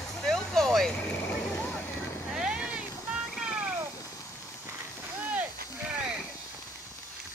It's still going.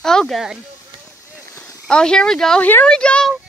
Oh, good. Oh, here we go. Here we go.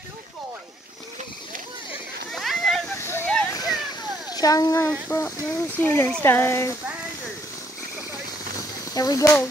Shine on front, see the stars. Here we go.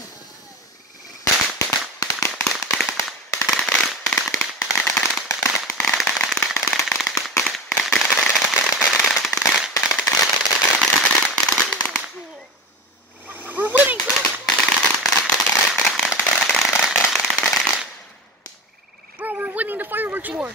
Bro, we're winning the fireworks war.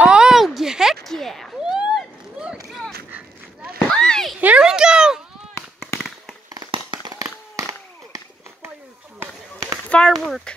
Oh, heck yeah. Here we go. Firework.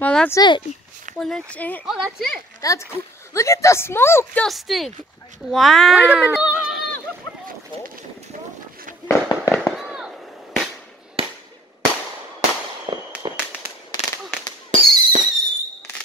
Well, that's it. Well, that's it. Oh, that's it. That's cool. Look at the smoke, Dustin. Wow. Wait a minute.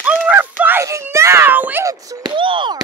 Oh, we're fighting now. It's war.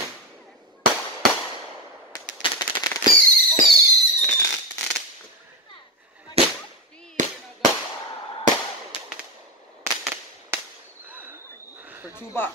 For two bucks.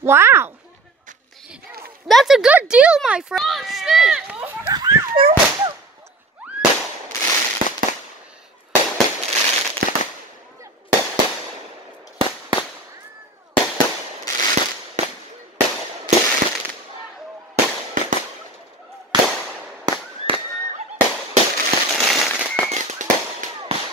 Wow. That's a good deal, my friend.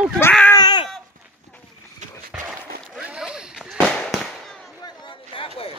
Oh, that way.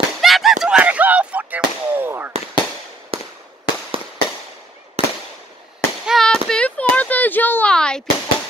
That's what I call fucking war. Happy Fourth of July, people.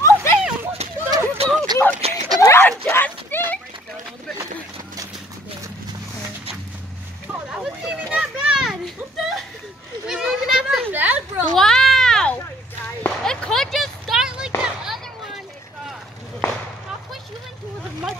oh damn! Run, Justin! Oh, that wasn't even that bad. It wasn't even that bad, bro. Wow! It could just start like the other one. I'll push you into the mud.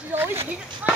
She's always here.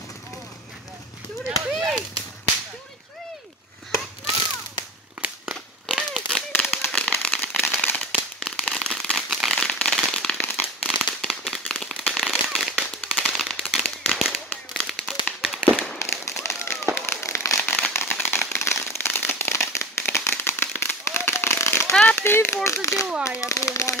Happy Fourth of July, everyone.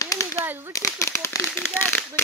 Damn, guys, look at the fucking ass. Look.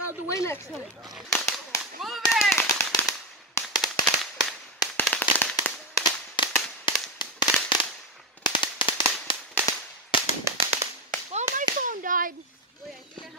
Out of the way next time. Move it! Well, my phone died. Wait,